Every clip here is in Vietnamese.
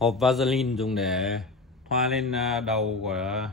hộp Vaseline dùng để thoa lên à, đầu của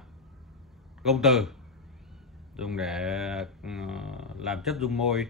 công từ dùng để ừ, làm chất dung môi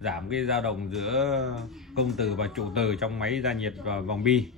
giảm cái dao động giữa công từ và trụ từ trong máy gia nhiệt và vòng bi.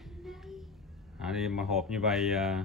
À, thì một hộp như vậy à,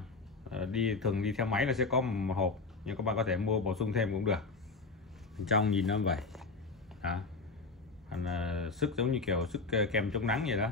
à, đi thường đi theo máy là sẽ có một hộp nhưng các bạn có thể mua bổ sung thêm cũng được. Trong nhìn nó vậy. Đó. À, sức giống như kiểu sức kem chống nắng vậy đó.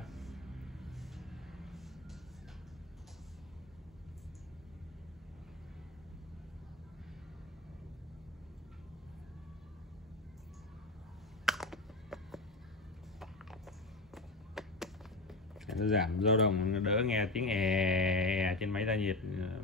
Nó giảm dao động đỡ nghe tiếng e, e trên máy đa nhiệt.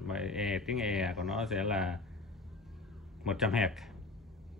Mà e tiếng e của nó sẽ là 100 Hz